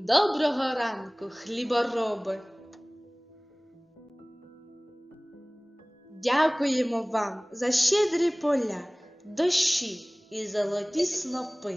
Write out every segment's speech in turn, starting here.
Доброго ранку, хлібороби! Дякуємо вам за щедрі поля, дощі і золоті снопи.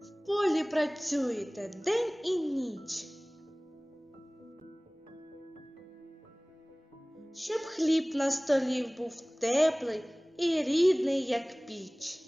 В полі працюєте день і ніч, щоб хліб на столі був теплий і рідний, як піч.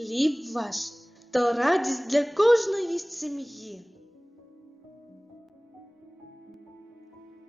Хліб ваш то радість для кожної сім'ї.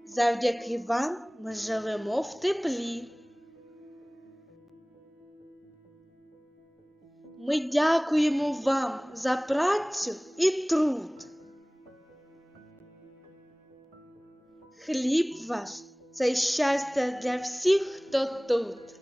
Завдяки вам ми живемо в теплі. Ми дякуємо вам за працю і труд. Хліб ваш це щастя для всіх, хто тут.